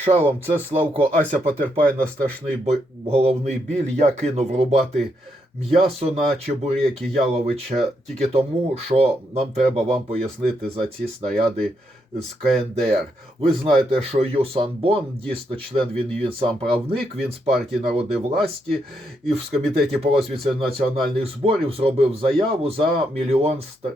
Шалом, це Славко Ася потерпає на страшний бо- головний біль. Я кинув рубати м'ясо на чебуреки Яловича тільки тому, що нам треба вам пояснити за ці снаряди з КНДР. Ви знаєте, що Юсан Бон, дійсно член, він, він сам правник, він з партії народної власті, і в комітеті по розвідці національних зборів зробив заяву за мільйон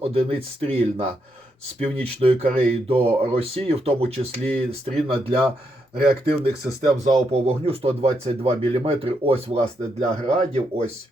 одиниць стрільна з Північної Кореї до Росії, в тому числі стрільна для реактивних систем залпового вогню 122 мм. Ось, власне, для градів. Ось.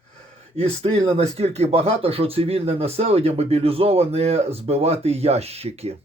І стрільна настільки багато, що цивільне населення мобілізоване збивати ящики.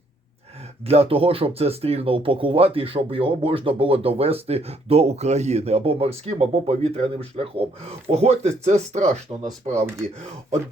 Для того, щоб це стрільно упакувати і щоб його можна було довести до України або морським, або повітряним шляхом. Погодьтесь, це страшно насправді.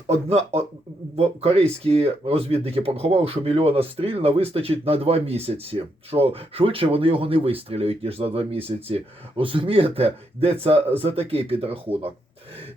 Одна о- в- корейські розвідники порахували, що мільйона стрільна вистачить на два місяці. Що швидше вони його не вистрілюють, ніж за два місяці. Розумієте, йдеться за такий підрахунок.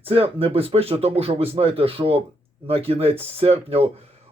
Це небезпечно, тому що ви знаєте, що на кінець серпня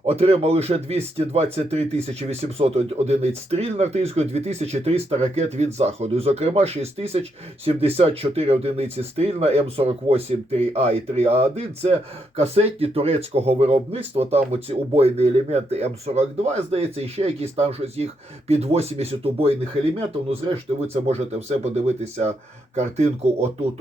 отримали лише 223 тисячі 800 одиниць стрільна артилерійської, 2300 ракет від заходу. Зокрема, 6074 одиниці стрільна М48 3А і 3А1 це касетні турецького виробництва. Там оці убойні елементи М42, здається, і ще якісь там щось їх під 80 убойних елементів. Ну, зрештою, ви це можете все подивитися картинку отут,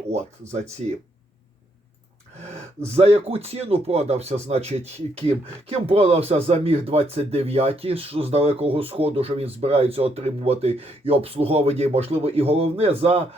от за ці. За яку ціну продався, значить, Кім? Кім продався за Міг 29, що з далекого сходу, що він збирається отримувати і обслуговування, і, можливо, і головне за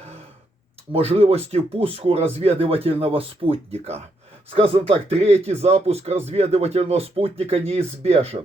можливості пуску розвідувального спутника. Сказано так, третій запуск розвідувального спутника неізбежен.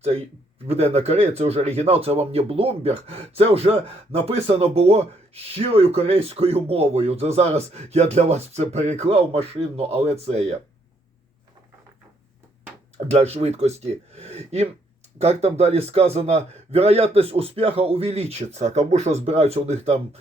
Це Південна Корея, це вже оригінал, це вам не Блумберг. Це вже написано було щирою корейською мовою. Це зараз я для вас це переклав машинно, але це є для швидкості. І як там далі сказано, вероятність успіху увеличиться, тому що збираються у них там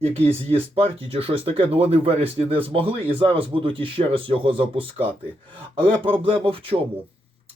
якийсь з'їзд партії чи щось таке, ну вони в вересні не змогли і зараз будуть іще раз його запускати. Але проблема в чому?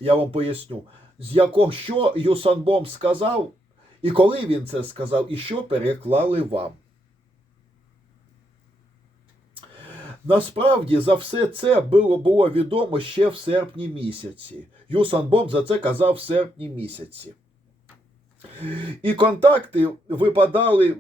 Я вам поясню. З якого що Юсанбом сказав, і коли він це сказав, і що переклали вам. Насправді за все це було, було відомо ще в серпні місяці. Юсанбом за це казав в серпні місяці. І контакти випадали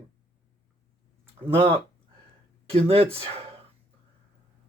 на кінець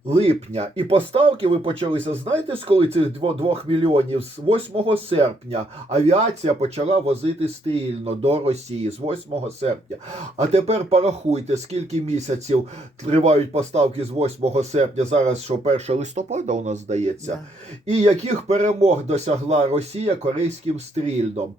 липня. І поставки ви почалися, знаєте, з коли цих 2 мільйонів? З 8 серпня авіація почала возити стрільно до Росії з 8 серпня. А тепер порахуйте, скільки місяців тривають поставки з 8 серпня, зараз що 1 листопада у нас здається. І яких перемог досягла Росія корейським стрільном?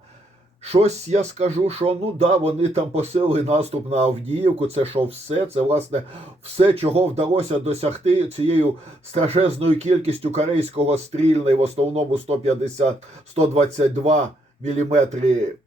Щось я скажу, що ну да, вони там посилили наступ на Авдіївку. Це що все? Це власне все, чого вдалося досягти цією страшезною кількістю корейського стрільна, в основному 150 122 міліметри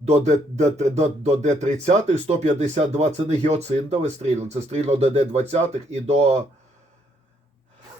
до Д, Д, до, до Д-30, 152 це не гіоцинтове стрільно, це стрільно до Д-20 і до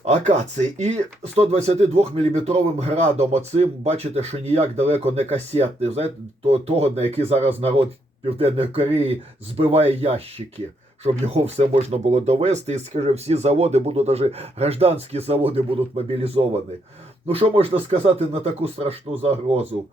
Акації. І 122-мм градом оцим, бачите, що ніяк далеко не касетний, знаєте, того, на який зараз народ Південної Кореї збиває ящики, щоб його все можна було довести. І скаже, всі заводи будуть, навіть гражданські заводи будуть мобілізовані. Ну, що можна сказати на таку страшну загрозу?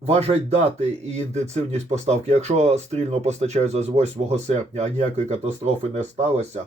Важать дати і інтенсивність поставки. Якщо стрільно постачаються з 8 серпня, а ніякої катастрофи не сталося,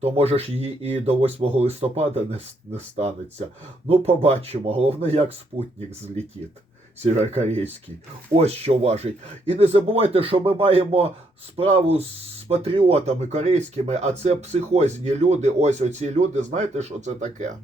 то може ж її і до 8 листопада не, не станеться. Ну, побачимо. Головне, як спутник злетить. Сєвєрокорейський. Ось що важить. І не забувайте, що ми маємо справу з патріотами корейськими, а це психозні люди. Ось оці люди, знаєте, що це таке?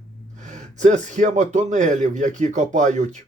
Це схема тунелів, які копають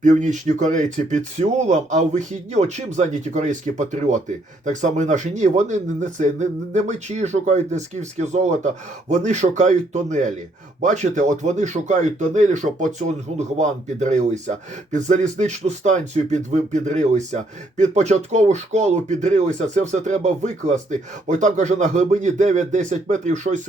північні корейці під Сеулом, а в вихідні от чим зайняті корейські патріоти? Так само і наші. Ні, вони не, це не, не мечі шукають, не скіфське золото, вони шукають тунелі. Бачите, от вони шукають тунелі, щоб по Цюнгван підрилися, під залізничну станцію під, підрилися, під початкову школу підрилися. Це все треба викласти. Бо там каже, на глибині 9-10 метрів щось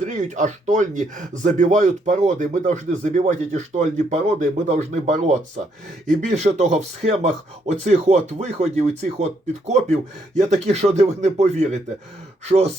риють, а штольні забивають породи. Ми повинні забивати ці штольні породи, і ми повинні боротися. І більше того, в схемах оцих от виходів і цих от підкопів є такі, що не, не повірите, що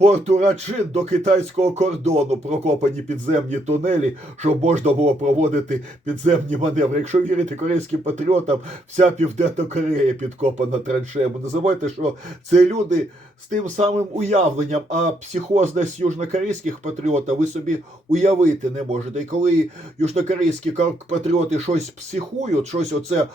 порту Рачин до китайського кордону прокопані підземні тунелі, щоб можна було проводити підземні маневри. Якщо вірити корейським патріотам, вся Південна Корея підкопана траншеями. Не забувайте, що це люди з тим самим уявленням, а психозність южнокорейських патріотів ви собі уявити не можете. І коли южнокорейські патріоти щось психують, щось оце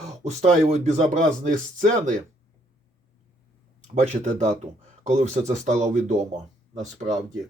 устраюють безобразні сцени, бачите дату, коли все це стало відомо. Насправді,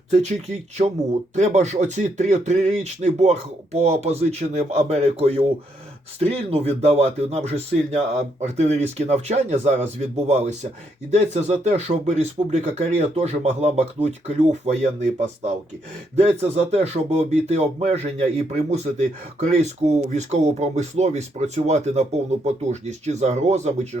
це тільки чому? Треба ж оці три, трирічний борг по позиченим Америкою стрільну віддавати. Нам же сильні артилерійські навчання зараз відбувалися. Йдеться за те, щоб Республіка Корея теж могла макнути клюв воєнної поставки. Йдеться за те, щоб обійти обмеження і примусити корейську військову промисловість працювати на повну потужність, чи загрозами, чи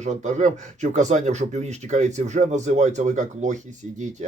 шантажем, чи вказанням, що північні корейці вже називаються ви як лохи, сидіть.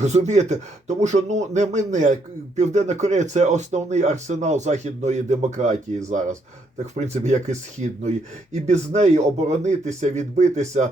Розумієте? Тому що ну не мене. Південна Корея це основний арсенал західної демократії зараз, так в принципі, як і східної. І без неї оборонитися, відбитися.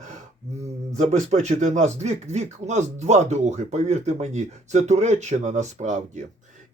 Забезпечити нас дві, дві у нас два други, повірте мені, це Туреччина насправді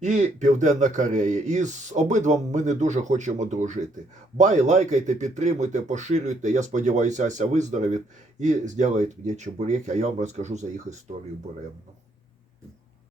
і Південна Корея. І з обидвом ми не дуже хочемо дружити. Бай, лайкайте, підтримуйте, поширюйте. Я сподіваюся, Ася виздоровить і зробить мені чебуреки, а я вам розкажу за їх історію буремну.